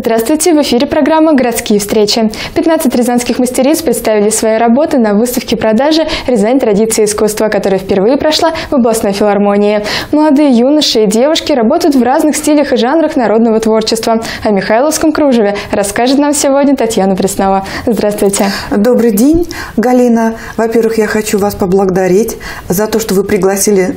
Здравствуйте! В эфире программа «Городские встречи». 15 рязанских мастериц представили свои работы на выставке продажи «Рязань. Традиции искусства», которая впервые прошла в областной филармонии. Молодые юноши и девушки работают в разных стилях и жанрах народного творчества. О Михайловском кружеве расскажет нам сегодня Татьяна Преснова. Здравствуйте! Добрый день, Галина. Во-первых, я хочу вас поблагодарить за то, что вы пригласили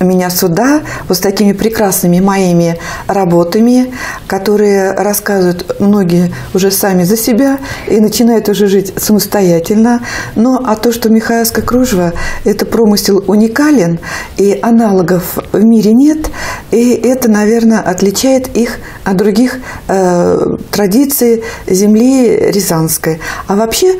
меня сюда вот с такими прекрасными моими работами, которые рассказывают многие уже сами за себя и начинают уже жить самостоятельно. Но а то, что Михайловское кружево – это промысел уникален, и аналогов в мире нет, и это, наверное, отличает их от других э, традиций земли Рязанской. А вообще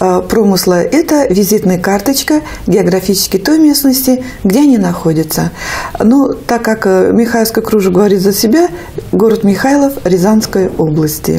э, промысла – это визитная карточка географически той местности, где они находятся. Ну, так как э, Михайловское кружево говорит за себя, город Михайлов Рязанской области.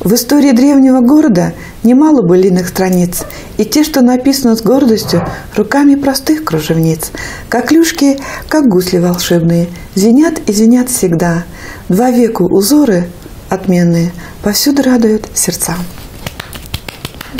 В истории древнего города немало былиных страниц, и те, что написаны с гордостью руками простых кружевниц. Как люшки, как гусли волшебные, звенят и звенят всегда. Два веку узоры отменные повсюду радуют сердца.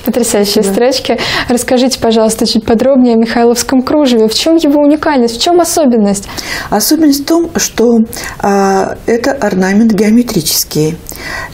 Потрясающие да. строчки. Расскажите, пожалуйста, чуть подробнее о Михайловском кружеве. В чем его уникальность, в чем особенность? Особенность в том, что а, это орнамент геометрический.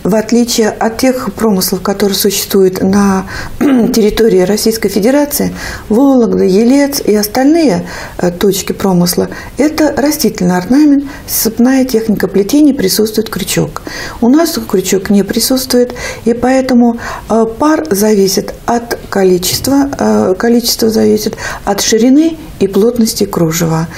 В отличие от тех промыслов, которые существуют на территории Российской Федерации, Вологда, Елец и остальные а, точки промысла, это растительный орнамент, сыпная техника плетения, присутствует крючок. У нас крючок не присутствует, и поэтому а, пар зависит зависит от количества, э, количество зависит от ширины и плотности кружева.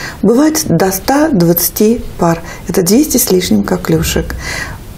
Бывает до 120 пар. Это 200 с лишним коклюшек.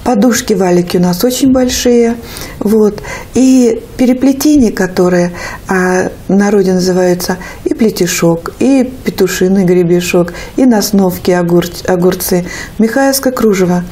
Подушки валики у нас очень большие. Вот. И переплетения, которые а, народе называются и плетешок, и петушиный гребешок, и на основке огур, огурцы. Михайловское кружево.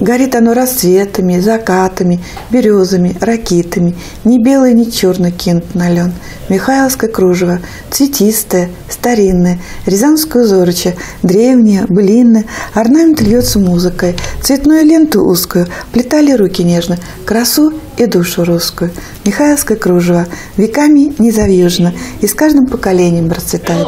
Горит оно рассветами, закатами, березами, ракитами. Ни белый, ни черный кент нален. Михайловское кружево. Цветистое, старинное. Рязанское узорочье. Древнее, былинное. Орнамент льется музыкой. Цветную ленту узкую. Плетали руки нежно. Красу и душу русскую. Михайловское кружево веками не завьюжно, и с каждым поколением расцветает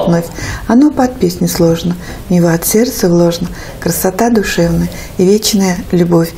вновь. Оно под песню сложно, в него от сердца вложено, красота душевная и вечная любовь.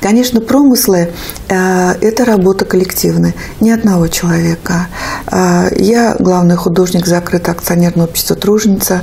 Конечно, промыслы э, – это работа коллективная, не одного человека. Э, я главный художник закрытого акционерного общества «Труженица»,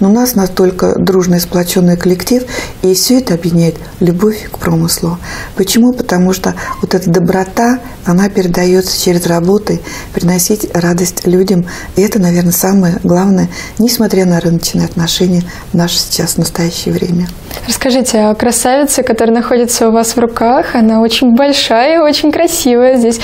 но у нас настолько дружный сплоченный коллектив, и все это объединяет любовь к промыслу. Почему? Потому что вот эта доброта, она передается через работы, приносить радость людям. И это, наверное, самое главное, несмотря на рыночные отношения в наше сейчас настоящее время. Расскажите о красавице, которая находится у вас в руках. Она очень большая, очень красивая. Здесь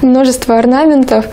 множество орнаментов.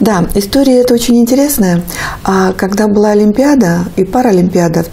Да, история это очень интересная. А когда была Олимпиада и Паралимпиада в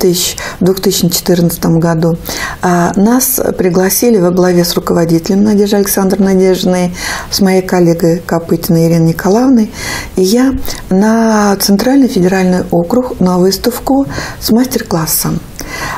2014 году, а, нас пригласили во главе с руководителем Надеждой Александровной Надеждиной, с моей коллегой Копытиной Ириной Николаевной, и я на Центральный федеральный округ на выставку с мастер-классом.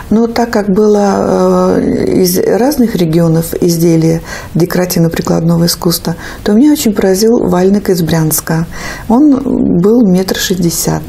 Но так как было э, из разных регионов изделия декоративно-прикладного искусства, то меня очень поразил вальник из Брянска. Он был метр шестьдесят.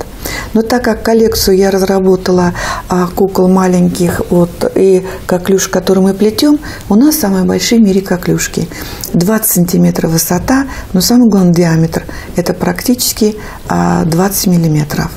Но так как коллекцию я разработала а, кукол маленьких вот, и коклюш, который мы плетем, у нас самые большие в мире коклюшки. 20 сантиметров высота, но самый главный диаметр – это практически а, 20 миллиметров,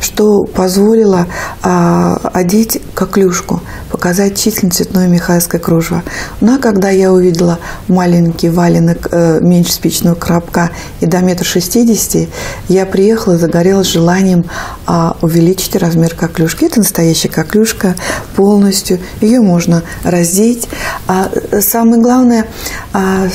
что позволило а, одеть коклюшку, показать численное цветное михайловское кружево. Но когда я увидела маленький валенок э, меньше спичного коробка и до метра шестидесяти, я приехала и загорелась желанием а, увеличить размер коклюшки. Это настоящая коклюшка полностью. Ее можно раздеть. А самое главное, а,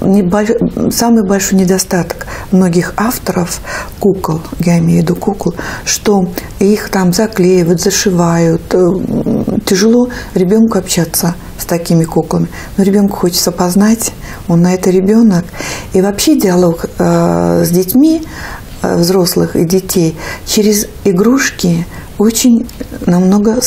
небольш... самый большой недостаток многих авторов кукол, я имею в виду кукол, что их там заклеивают, зашивают. Э, тяжело ребенку общаться с такими куклами. Но ребенку хочется познать, он на это ребенок. И вообще диалог э, с детьми Э, взрослых и детей через игрушки очень намного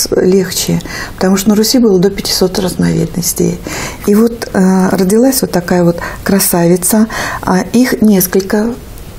легче, потому что на Руси было до 500 разновидностей. И вот э, родилась вот такая вот красавица, а их несколько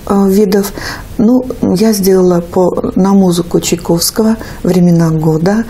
э, видов. Ну, я сделала по, на музыку Чайковского «Времена года».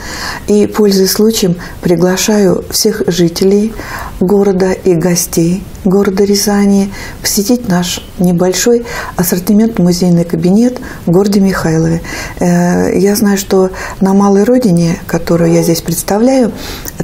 И, пользуясь случаем, приглашаю всех жителей города и гостей города Рязани посетить наш небольшой ассортимент музейный кабинет в городе Михайлове. Э, я знаю, что на малой родине, которую я здесь представляю,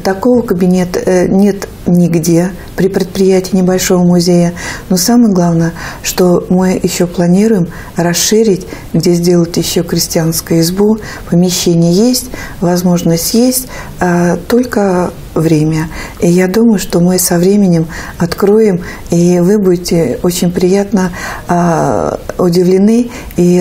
такого кабинета э, нет нигде при предприятии небольшого музея. Но самое главное, что мы еще планируем расширить, где сделать еще крестьянскую избу. Помещение есть, возможность есть, а только время. И я думаю, что мы со временем откроем, и вы будете очень приятно а, удивлены и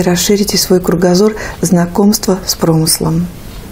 расширите свой кругозор знакомства с промыслом.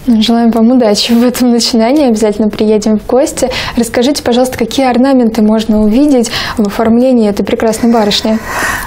Желаем вам удачи в этом начинании. Обязательно приедем в гости. Расскажите, пожалуйста, какие орнаменты можно увидеть в оформлении этой прекрасной барышни?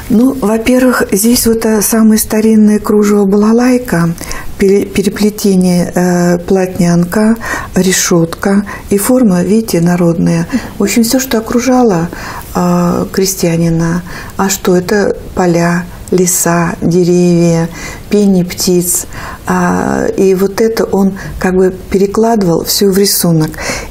Ну, во-первых, здесь вот самое старинное кружево балалайка, переплетение э, платнянка, решетка и форма, видите, народная. В общем, все, что окружало э, крестьянина. А что это поля, леса, деревья, пение птиц. А, и вот это он как бы перекладывал все в рисунок.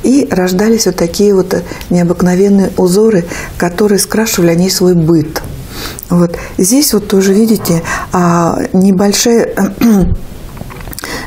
И рождались вот такие вот необыкновенные узоры, которые скрашивали они свой быт. Вот. Здесь вот тоже, видите, а, небольшая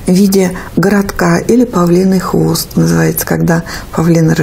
в виде городка или павлиный хвост называется, когда павлиный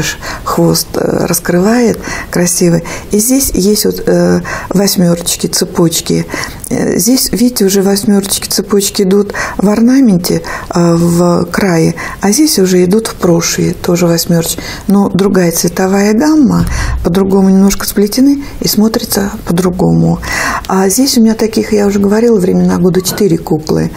хвост э, раскрывает красивый. И здесь есть вот э, восьмерочки, цепочки. Э, здесь, видите, уже восьмерочки, цепочки идут в орнаменте э, в крае, а здесь уже идут в прошие, тоже восьмерочки. Но другая цветовая гамма, по-другому немножко сплетены и смотрится по-другому. А здесь у меня таких, я уже говорила, времена года четыре куклы.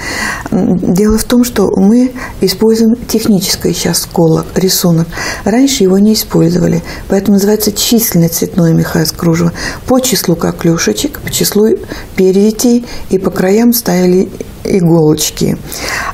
Дело в том, что мы используем техническое сейчас коло, рисунок. Раньше его не использовали, поэтому называется численное цветное меховое кружево. По числу коклюшечек, по числу перевитей и по краям ставили иголочки.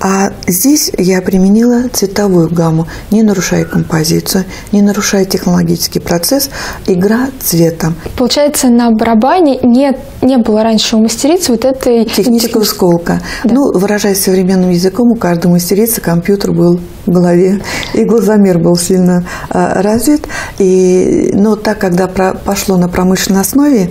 А здесь я применила цветовую гамму, не нарушая композицию, не нарушая технологический процесс, игра цветом. Получается, на барабане не, не было раньше у мастерицы вот этой... Технического сколка. Да. Ну, выражаясь современным языком, у каждой мастерицы компьютер был в голове, и глазомер был сильно а, развит. И, но так, когда про, пошло на промышленной основе,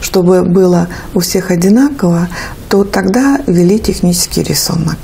чтобы было у всех одинаково, то тогда ввели технический рисунок.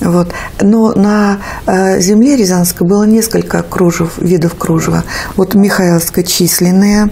Вот. Но на э, земле Рязанской было несколько кружев, видов кружева. Вот Михайловское численное,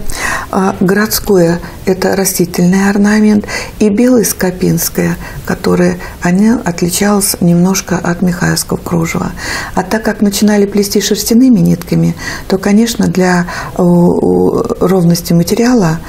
э, городское – это растительный орнамент, и белое скопинское, которое они отличалось немножко от Михайловского кружева. А так как начинали плести шерстяными нитками, то, конечно, для ровности материала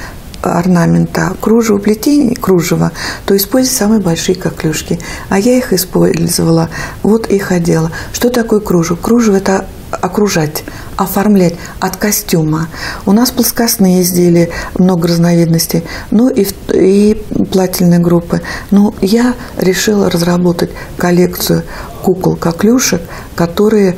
орнамента, кружево, плетение кружева, то используй самые большие коклюшки. А я их использовала, вот их одела. Что такое кружево? Кружево – это окружать, оформлять от костюма. У нас плоскостные изделия, много разновидностей, ну и, и плательные группы. Но я решила разработать коллекцию кукол-коклюшек, которые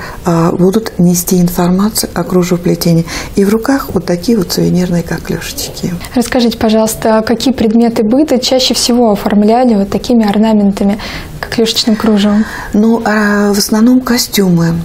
а, будут нести информацию о кружевоплетении. И в руках вот такие вот сувенирные коклюшечки. Расскажите, пожалуйста, какие предметы быта чаще всего оформляли вот такими орнаментами, коклюшечным кружевом? Ну, а в основном костюмы.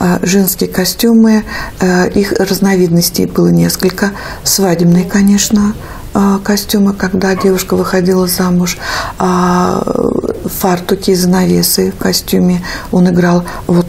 А, женские костюмы, а, их разновидностей было несколько. Свадебные, конечно, а, костюмы, когда девушка выходила замуж, фартуки, занавесы в костюме. Он играл вот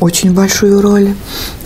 очень большую роль,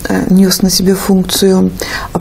э, нес на себе функцию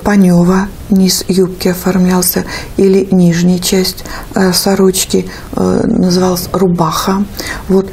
панева, низ юбки оформлялся, или нижняя часть э, сорочки э, называлась рубаха. Вот.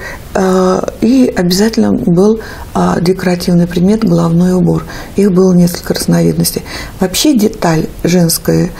И обязательно был декоративный предмет головной убор. Их было несколько разновидностей. Вообще деталь женской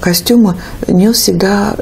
костюма нес всегда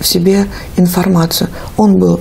в себе информацию. Он был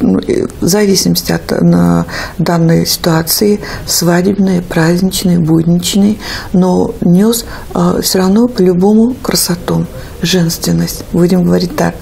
ну, в зависимости от данной ситуации свадебные, праздничный, будничный, но нес э, все равно по-любому красоту женственность, будем говорить так.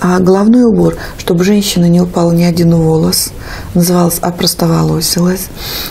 А головной убор, чтобы женщина не упала ни один волос, называлось опростоволосилась.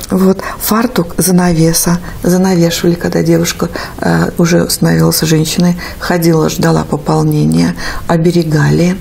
Вот. Фартук занавеса, занавешивали, когда девушка э, уже становилась женщиной, ходила, ждала пополнения, оберегали.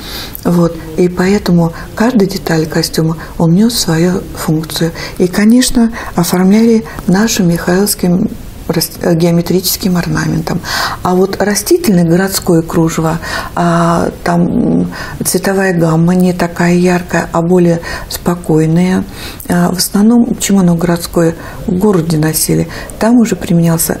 Вот. И поэтому каждая деталь костюма, он нес свою функцию. И, конечно, оформляли нашим Михайловским Э, геометрическим орнаментом. А вот растительное городское кружево, а, там цветовая гамма не такая яркая, а более спокойная. А, в основном, почему оно городское, в городе носили. Там уже применялся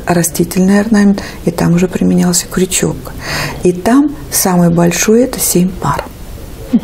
растительный орнамент, и там уже применялся крючок. И там самый большой – это семь пар.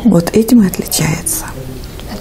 Вот этим и отличается.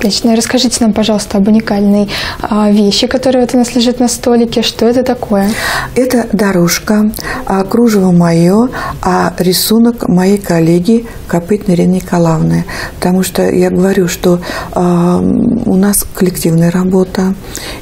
Отлично. Расскажите нам, пожалуйста, об уникальной а, вещи, которая вот у нас лежит на столике. Что это такое? Это дорожка, а, кружево мое, а рисунок моей коллеги Копытной Ирины Николаевны. Потому что я говорю, что а, у нас коллективная работа,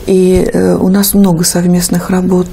и э, у нас много совместных работ.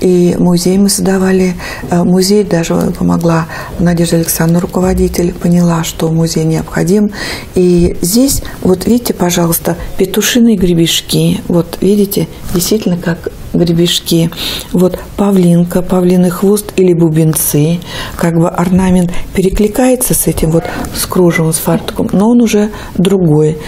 И музей мы создавали. Э, музей даже помогла Надежда Александровна, руководитель, поняла, что музей необходим. И здесь, вот видите, пожалуйста, петушиные гребешки. Вот видите, действительно как гребешки. Вот павлинка, павлиный хвост или бубенцы. Как бы орнамент перекликается с этим вот с кружевом, с фартуком, но он уже другой.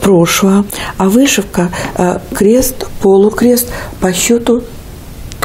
Прошва. А вышивка э, крест, полукрест по счету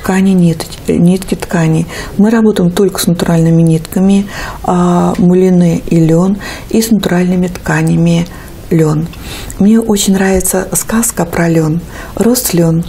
ткани, нитки, нитки ткани. Мы работаем только с натуральными нитками, а, мулины и лен, и с натуральными тканями лен. Мне очень нравится сказка про лен. Рос лен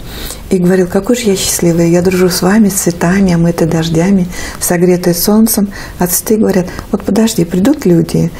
и говорил, какой же я счастливый, я дружу с вами, с цветами, омытой дождями, согретой солнцем. А цветы говорят, вот подожди, придут люди,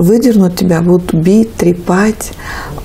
выдернут тебя, будут бить, трепать.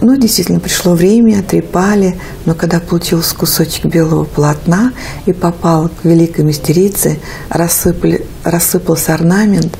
Ну, действительно, пришло время, трепали, но когда получился кусочек белого полотна и попал к великой мастерице, рассыпали, рассыпался орнамент,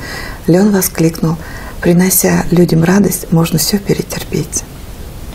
Леон воскликнул, принося людям радость, можно все перетерпеть.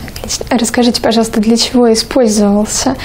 Отлично. Расскажите, пожалуйста, для чего использовался а,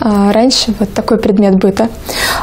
раньше вот такой предмет быта?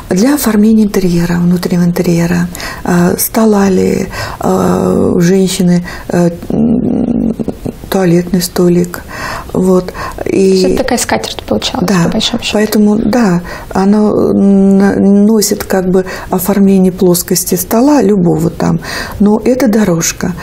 Для оформления интерьера, внутреннего интерьера. А, стола ли а, женщины туалетный столик. Вот. И... Это такая скатерть получалась, да, по большому счету. Поэтому, да, она носит как бы оформление плоскости стола, любого там, но это дорожка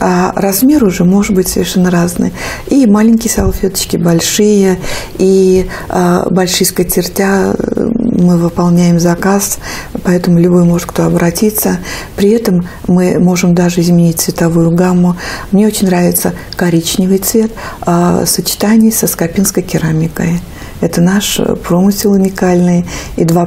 а размер уже может быть совершенно разный. И маленькие салфеточки, большие, и а, большие скатертя мы выполняем заказ, поэтому любой может кто обратиться. При этом мы можем даже изменить цветовую гамму. Мне очень нравится коричневый цвет а, в сочетании со скопинской керамикой. Это наш промысел уникальный. И два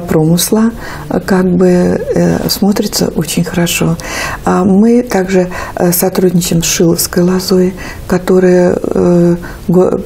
промысла э, как бы э, смотрятся очень хорошо. А мы также э, сотрудничаем с Шиловской лозой, которая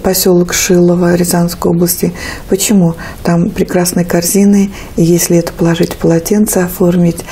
поселок Шилово Рязанской области. Почему? Там прекрасные корзины, и если это положить полотенце, оформить.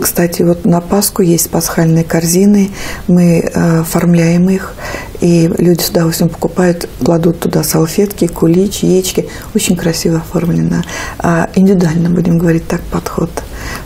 Кстати, вот на Пасху есть пасхальные корзины, мы оформляем их, и люди с удовольствием покупают, кладут туда салфетки, куличи, яички. Очень красиво оформлено. А, индивидуально, будем говорить так, подход.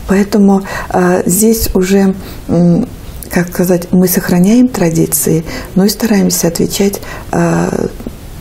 Поэтому а, здесь уже как сказать, мы сохраняем традиции, но и стараемся отвечать а,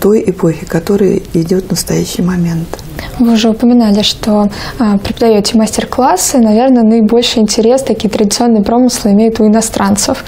той эпохи, которая идет в настоящий момент. Вы уже упоминали, что а, преподаете мастер-классы. Наверное, наибольший интерес такие традиционные промыслы имеют у иностранцев.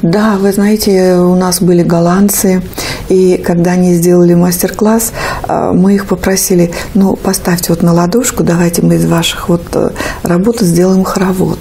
Да, вы знаете, у нас были голландцы, и когда они сделали мастер-класс, а, мы их попросили, ну, поставьте вот на ладошку, давайте мы из ваших вот э, работ сделаем хоровод.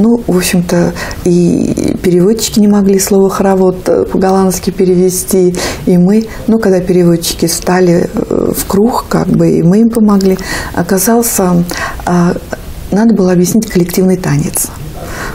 Ну, в общем-то, и переводчики не могли слово хоровод по-голландски перевести, и мы, ну, когда переводчики стали э, круг, как бы, и мы им помогли, оказался, а, надо было объяснить коллективный танец.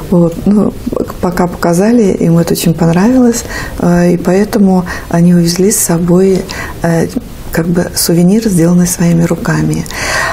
Вот. Ну, пока показали, им это очень понравилось, а, и поэтому они увезли с собой э, как бы сувенир, сделанный своими руками.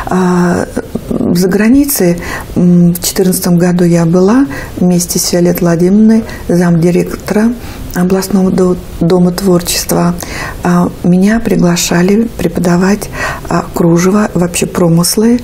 А, за границей в 2014 году я была вместе с Виолеттой Владимировной, замдиректора областного дома творчества а, меня приглашали преподавать а, кружево, вообще промыслы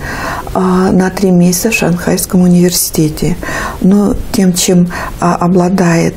на три месяца в Шанхайском университете. Но тем, чем обладает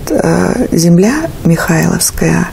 земля Михайловская,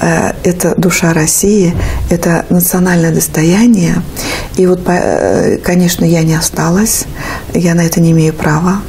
это душа России, это национальное достояние. И вот, конечно, я не осталась, я на это не имею права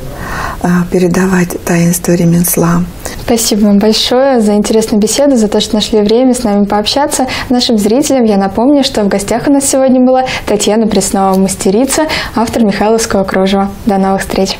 передавать таинство ремесла. Спасибо вам большое за интересную беседу, за то, что нашли время с нами пообщаться. Нашим зрителям я напомню, что в гостях у нас сегодня была Татьяна Преснова, мастерица, автор Михайловского кружева. До новых встреч!